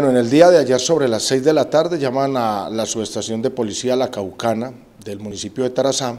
Bueno, en el día de ayer sobre las 6 de la tarde llaman a la subestación de policía La Caucana del municipio de Tarazá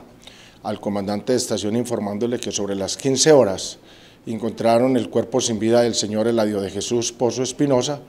al comandante de estación informándole que sobre las 15 horas encontraron el cuerpo sin vida del señor Eladio de Jesús Pozo Espinosa,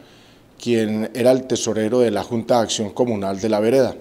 quien era el tesorero de la Junta de Acción Comunal de la Vereda.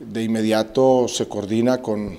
De inmediato se coordina con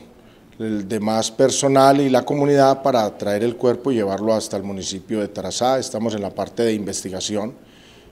el demás personal y la comunidad para traer el cuerpo y llevarlo hasta el municipio de Tarazá. Estamos en la parte de investigación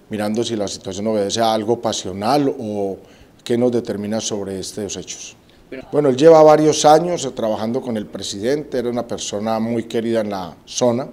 mirando si la situación obedece a algo pasional o qué nos determina sobre estos hechos. Bueno, él lleva varios años trabajando con el presidente, era una persona muy querida en la zona.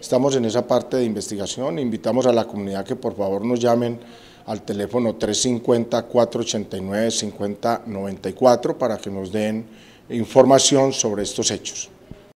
Estamos en esa parte de investigación, invitamos a la comunidad que por favor nos llamen al teléfono 350-489-5094 para que nos den información sobre estos hechos.